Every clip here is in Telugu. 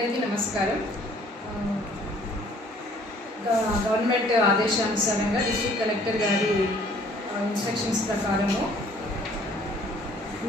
అందరికీ నమస్కారం. గవర్నమెంట్ ఆదేశానుసారంగా డిస్ట్రిక్ట్ కలెక్టర్ గారి ఇన్స్ట్రక్షన్స్ ప్రకారము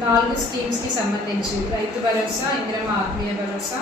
నాలుగు స్కీమ్స్కి సంబంధించి రైతు భరోసా ఇందిరమ్మ ఆత్మీయ భరోసా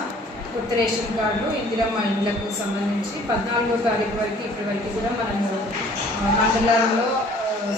కొత్త రేషన్ కార్డు ఇందిరమ్మ ఇండ్లకు సంబంధించి పద్నాలుగో తారీఖు వరకు ఇప్పటి వరకు కూడా మనము ఆ, మండలాల్లో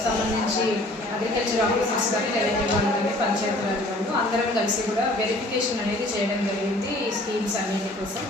సంబంధించి అగ్రికల్చర్ ఆఫీసర్స్ కానీ రెవెన్యూ వాళ్ళు కానీ పంచాయతీరాజ్ వాళ్ళు అందరం కలిసి కూడా వెరిఫికేషన్ అనేది చేయడం జరిగింది ఈ స్కీమ్స్ అన్నింటి కోసం.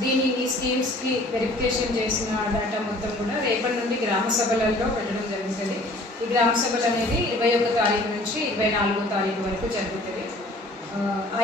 దీని ఈ స్కీమ్స్కి వెరిఫికేషన్ చేసిన డేటా మొత్తం కూడా రేపటి నుండి గ్రామ సభలలో పెట్టడం జరుగుతుంది. ఈ గ్రామ సభలు అనేది ఇరవై ఒక్క తారీఖు నుంచి ఇరవై నాలుగో తారీఖు వరకు జరుగుతుంది.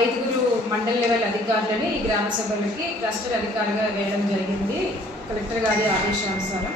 ఐదుగురు మండల్ లెవెల్ అధికారులని ఈ గ్రామ సభలకి క్లస్టర్ అధికారిగా వేయడం జరిగింది కలెక్టర్ గారి ఆదేశానుసారం.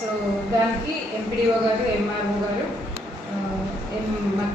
సో దానికి ఎంపీడీఓ గారు ఎంఆర్ఓ గారు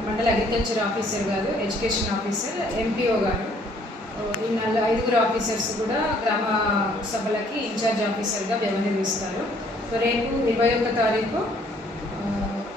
మండల అగ్రికల్చర్ ఆఫీసర్ గారు ఎడ్యుకేషన్ ఆఫీసర్ ఎంపీఓ గారు. ఈ నల్ల ఐదుగురు ఆఫీసర్స్ కూడా గ్రామ సభలకి ఇన్ఛార్జ్ ఆఫీసర్గా వ్యవహరిస్తారు. రేపు ఇరవై ఒక్క తారీఖు ఆ,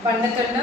బండకండ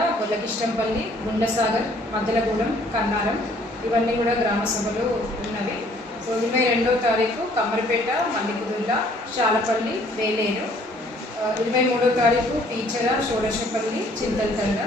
గుండసాగర్ మద్దలగూడెం కన్నారం ఇవన్నీ కూడా గ్రామ సభలు ఉన్నవి. సో ఇరవై రెండో తారీఖు కమ్మరిపేట మల్లికుదుర్ల చాలపల్లి వేలేరు. ఇరవై మూడో తారీఖు పీచర షోడశపల్లి చింతల్తండ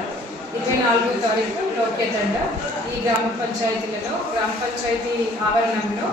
ఇరవై నాలుగో తారీఖు లోకేదండ ఈ గ్రామ పంచాయతీలలో గ్రామ పంచాయతీ ఆవరణంలో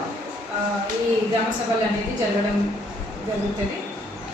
ఈ గ్రామ సభలు అనేది జరగడం జరుగుతుంది.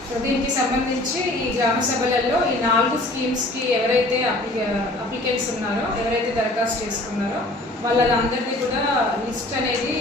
సో దీనికి సంబంధించి ఈ గ్రామ సభలలో ఈ నాలుగు స్కీమ్స్కి ఎవరైతే అప్లికెంట్స్ ఉన్నారో ఎవరైతే దరఖాస్తు చేసుకున్నారో వాళ్ళందరికీ కూడా లిస్ట్ అనేది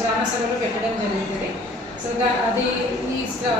గ్రామ సభలో పెట్టడం జరుగుతుంది. సో దా- అది ఈ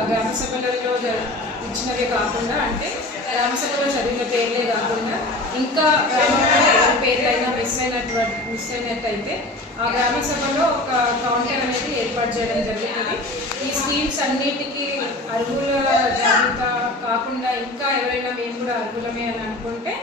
గ్రామ సభలలో జ- ఇచ్చినవే కాకుండా అంటే గ్రామ సభలో చదివిన పేర్లే కాకుండా ఇంకా గ్రామంలో ఎవరి పేర్లైనా మిస్ అయినటువంటి మిస్ అయినట్టయితే ఆ గ్రామ సభలో ఒక కౌంటర్ అనేది ఏర్పాటు చేయడం జరుగుతుంది. ఈ స్కీమ్స్ అన్నిటికీ అర్హుల జాబితా కాకుండా ఇంకా ఎవరైనా మేము కూడా అర్హులమే అని అనుకుంటే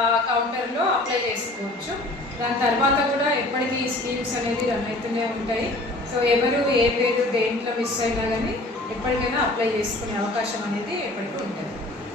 ఆ కౌంటర్లో అప్లై చేసుకోవచ్చు. దాని తర్వాత కూడా ఎప్పటికీ ఈ స్కీమ్స్ అనేది రన్ అవుతూనే ఉంటాయి. సో ఎవరు ఏ పేరు దేంట్లో మిస్ అయినా కానీ ఎప్పటికైనా అప్లై చేసుకునే అవకాశం అనేది ఎప్పటికీ ఉంటుంది.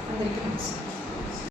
అందరికీ నమస్కారం.